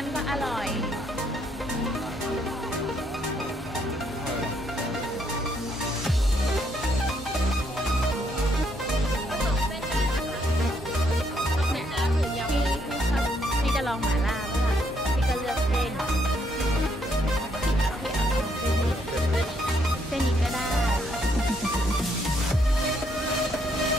านก็อร่อย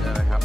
เจออะไรครับ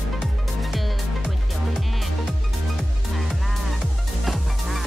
เจอก๋วยเตี๋ยวแห้งหมาล่าหมาล่า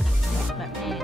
แบบแห้ง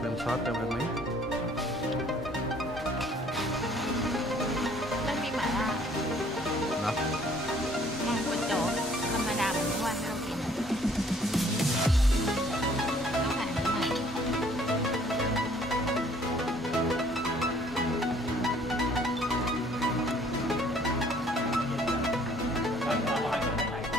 เติมซอสเติมไรไหม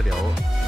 来聊。